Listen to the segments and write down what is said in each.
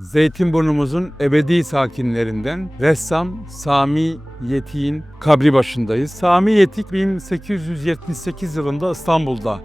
Zeytinburnumuzun ebedi sakinlerinden ressam Sami Yetik'in kabri başındayız. Sami Yetik 1878 yılında İstanbul'da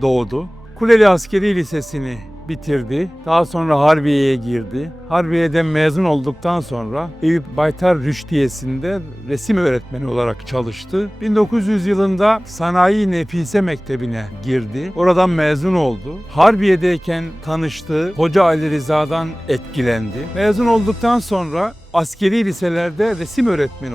doğdu. Kuleli Askeri Lisesi'ni bitirdi. Daha sonra Harbiye'ye girdi. Harbiye'den mezun olduktan sonra Eyüp Baytar Rüştiyesi'nde resim öğretmeni olarak çalıştı. 1900 yılında Sanayi Nefise Mektebi'ne girdi. Oradan mezun oldu. Harbiye'deyken tanıştığı Hoca Ali Rıza'dan etkilendi. Mezun olduktan sonra askeri liselerde resim öğretmeni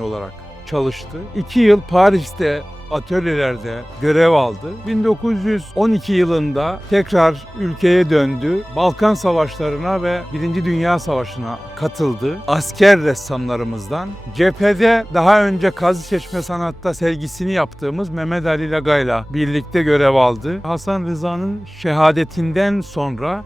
olarak çalıştı. İki yıl Paris'te atölyelerde görev aldı. 1912 yılında tekrar ülkeye döndü. Balkan Savaşlarına ve Birinci Dünya Savaşı'na katıldı. Asker ressamlarımızdan. Cephede daha önce Kazı Çeşme Sanat'ta sergisini yaptığımız Mehmet Ali Laga'yla birlikte görev aldı. Hasan Rıza'nın şehadetinden sonra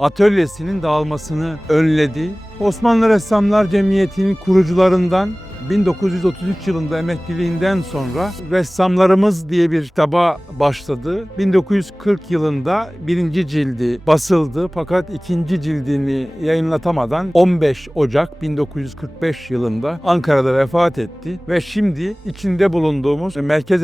atölyesinin dağılmasını önledi. Osmanlı Ressamlar Cemiyeti'nin kurucularından 1933 yılında emekliliğinden sonra Ressamlarımız diye bir kitaba başladı. 1940 yılında birinci cildi basıldı fakat ikinci cildini yayınlatamadan 15 Ocak 1945 yılında Ankara'da vefat etti ve şimdi içinde bulunduğumuz Merkez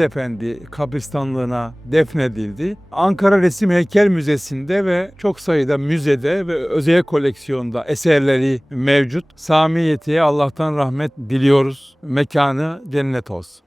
Efendi kabristanlığına defnedildi. Ankara Resim Heykel Müzesi'nde ve çok sayıda müzede ve özel koleksiyonda eserleri mevcut. Sami Yeti'ye Allah'tan rahmet diliyoruz. Mekanı cennet olsun.